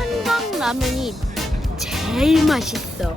한강 라면이 제일 맛있어.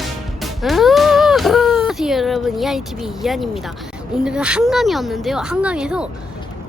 안녕하세요 여러분 이한이TV 이한입니다. 오늘은 한강에 왔는데요. 한강에서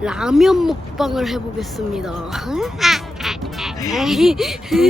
라면 먹방을 해보겠습니다.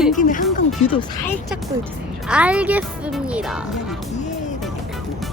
여기는 한강 뷰도 살짝 보여주세요. 알겠습니다.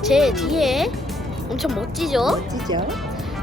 제 뒤에 엄청 멋지죠? 멋지죠?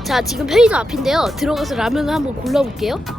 자 지금 편의점 앞인데요. 들어가서 라면을 한번 골라볼게요.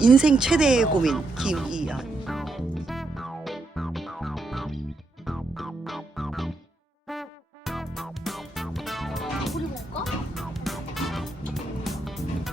인생 최대의 고민 김이연. 우리 먹을까?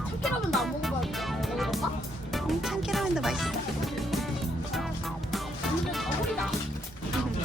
참깨라면도 안 먹어봤는데 먹어볼까? 참깨라면도 맛있어. 오늘은 너구리다.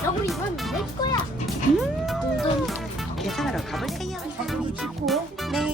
너구리 이건 내 거야. 음. 계산하러 가볼게요. 감사합니다. 네.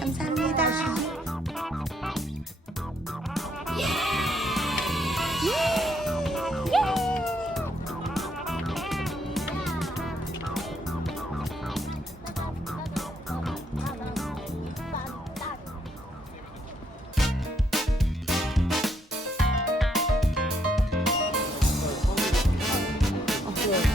감사합니다.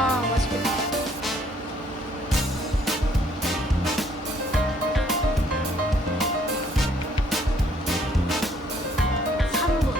와 맛있겠다. 삼분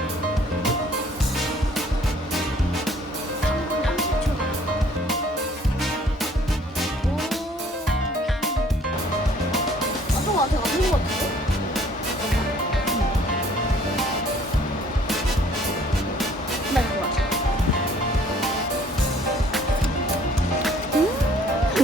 3분 30초 오. 아, 저거 아직 안 된것 같은데?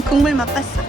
국물 맛봤어?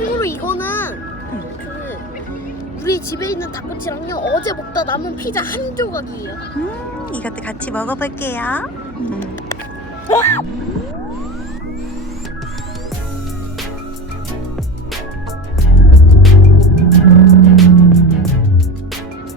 참고로 이거는 그 우리 집에 있는 닭꼬치랑요 어제 먹다 남은 피자 한 조각이에요. 음, 이것도 같이 먹어볼게요. 음.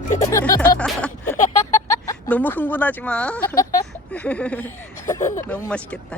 너무 흥분하지 마. 너무 맛있겠다.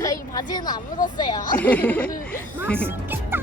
저희 바지에는 안 묻었어요. 맛있겠다.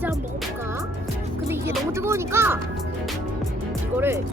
자 이제 한번 먹어볼까? 근데 이게 너무 뜨거우니까 이거를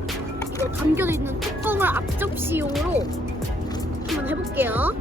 이거 담겨져 있는 뚜껑을 앞접시용으로 한번 해볼게요.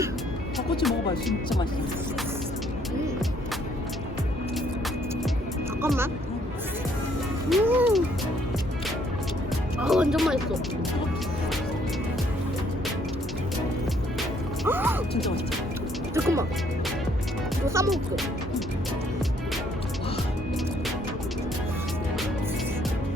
닭꼬치. 닭꼬치 먹어봐, 진짜 맛있어. 음. 잠깐만. 음. 아, 완전 맛있어. 진짜 맛있어. 잠깐만. 이거 싸먹을게.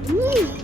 음.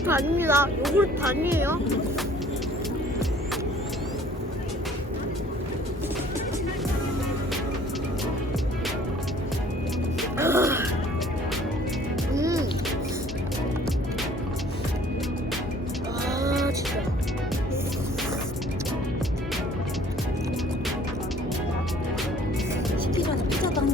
야구르트 아닙니다. 요구르트 아니에요.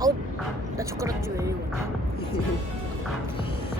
아우, 나 젓가락 좀왜 이거?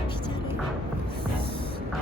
피자를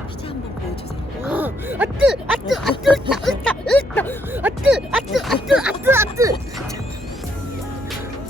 피자 한번 보여주세요. 와, 아뜨, 아뜨, 아뜨, 으따, 으따, 으따, 아뜨, 아뜨, 아뜨, 아뜨, 아뜨.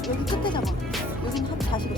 여기 끝에 잡아. 여기는 한 다시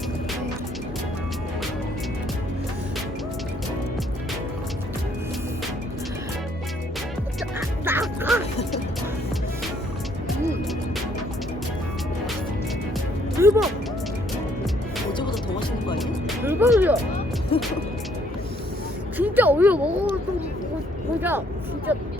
그나아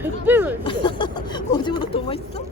진짜 100배는 어제보다 더 맛있어?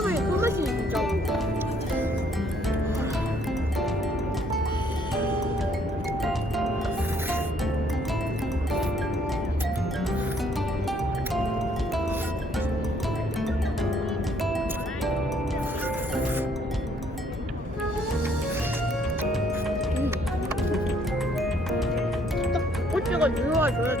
딱 닭꼬치가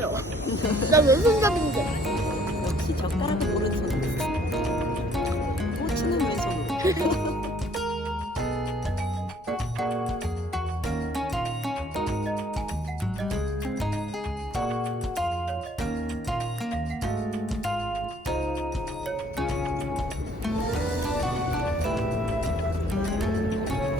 못해요. 나 왼손잡인데. 역시 젓가락은 오른손으로. 꼬치는 왼손으로.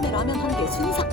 순식간에 라면 한 개 순삭.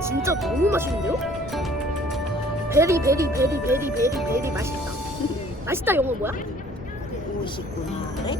진짜 너무 맛있는데요? 베리 베리 베리 베리 베리 베리 맛있다. 맛있다 영어 뭐야? 오시구나. 렉.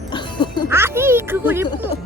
아니 그거 일본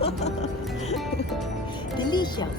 delicious.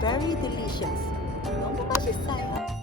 very delicious. 너무 맛있어요.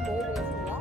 한번 먹어보겠습니다.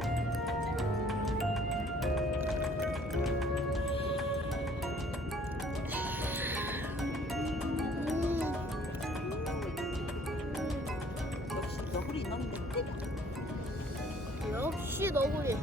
너구리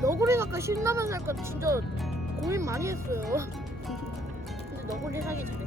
너구리가 아까 신라면 살것 진짜 고민 많이 했어요 근데 너구리 사기 잘했어.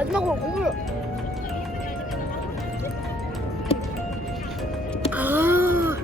마지막으로 국물 아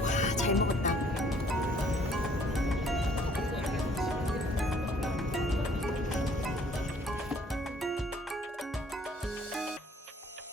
와, 잘 먹었다.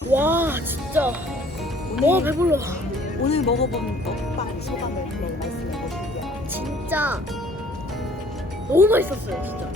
와 진짜. 와 배불러. 오늘 먹어본 먹방 소감을 네, 말씀해 보실게요. 진짜 너무 맛있었어요 진짜.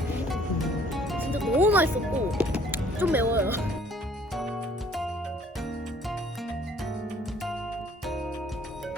진짜 너무 맛있었고 좀 매워요.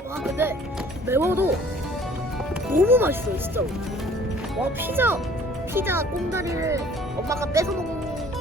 와 근데 매워도 너무 맛있어요 진짜로 와 피자 피자 꽁다리를 엄마가 뺏어 먹는 게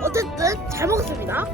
어쨌든 잘 먹었습니다.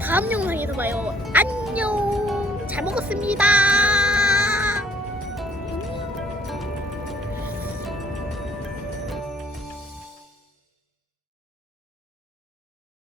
다음 영상에서 봐요. 안녕. 잘 먹었습니다